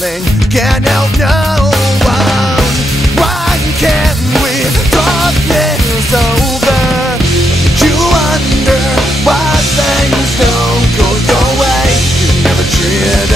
darling, can't help no one. Why can't we talk things over? You wonder why things don't go your way. You never treated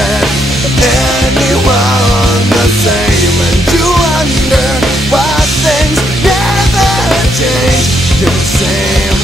anyone the same, and you wonder why things never change. You're the same,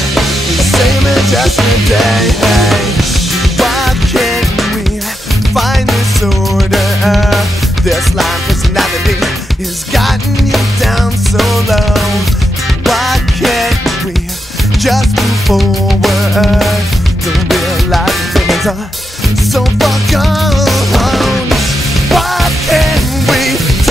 the same as yesterday.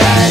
A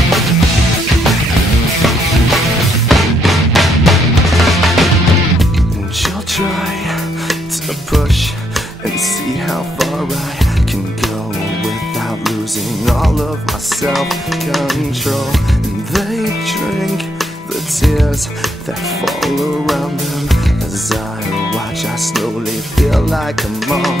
slowly feel like I'm all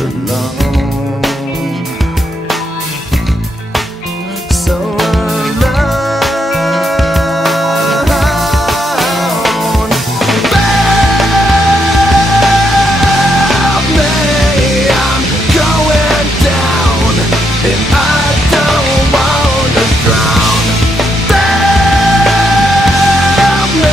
alone.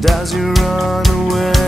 does he run away?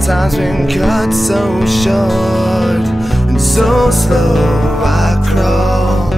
time's been cut so short and so slow I crawl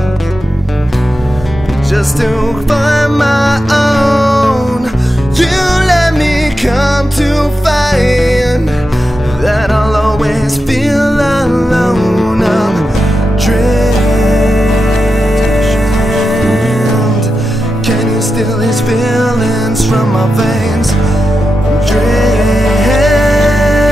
just to find my own. You let me come to find that I'll always feel alone. I'm drained. Can you steal these feelings from my veins?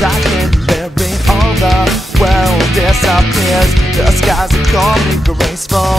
I can't bury all the world disappears. The skies are calling, graceful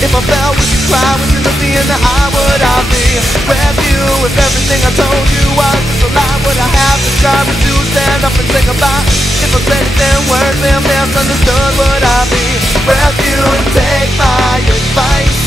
If I fell, would you cry? Would you look me in the eye? Would I be with you? If everything I told you was just a lie, would I have the courage to stand up and sing about? If I said it, then words been misunderstood, would I be with you and take my advice?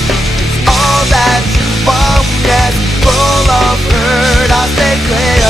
All that you want, yet full of hurt. I stay clear.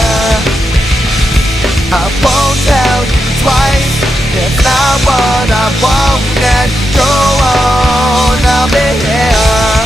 I won't tell you twice. It's not what I wanted. Go on, I'll be here.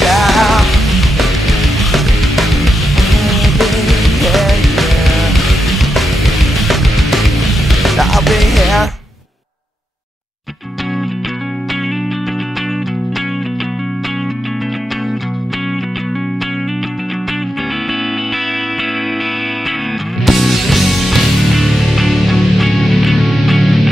Yeah. I'll be here. I'll be here.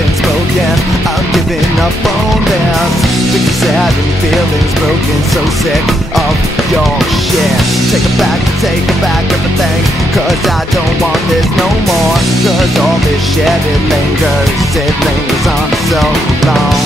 Been spoken I'm giving up on this Because sad and feelings broken. So sick of your shit. Take it back, take it back everything. Cause I don't want this no more. Cause all this shit it lingers. It lingers on so long.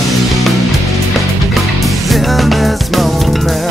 In this moment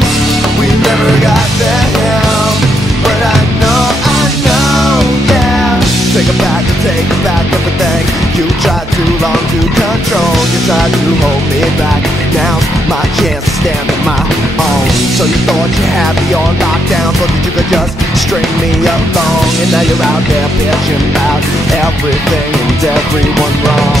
you tried too long to control. You tried to hold me back. Now's my chance to stand on my own. So you thought you had me on lockdown, thought that you could just string me along, and now you're out there bitching about everything and everyone wrong.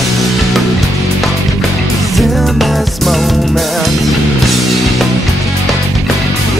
In this moment,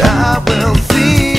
I will see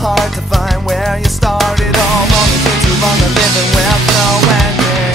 hard to find where you started all. Longing to do wrong and living with no ending.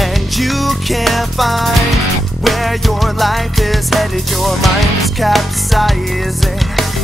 And you can't find where your life is headed. Your mind is capsizing.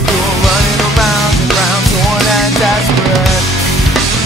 You're running around and round, torn and desperate.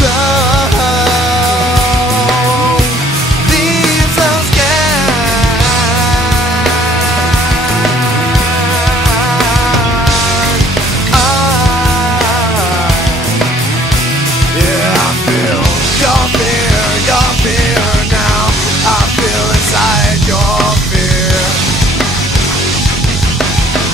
Duh.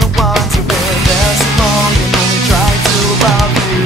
the ones you've been there so long and only to you.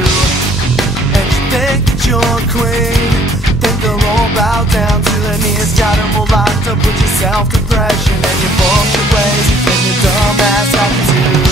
And you think that you're queen, think they'll all bow down to their knees. Got a all locked up put yourself depression and you force your ways and your dumbass attitude.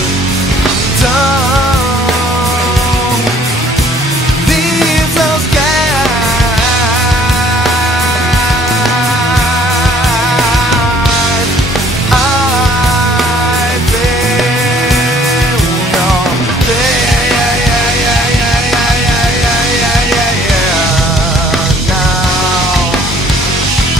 Dumb.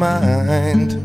mind.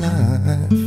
Life.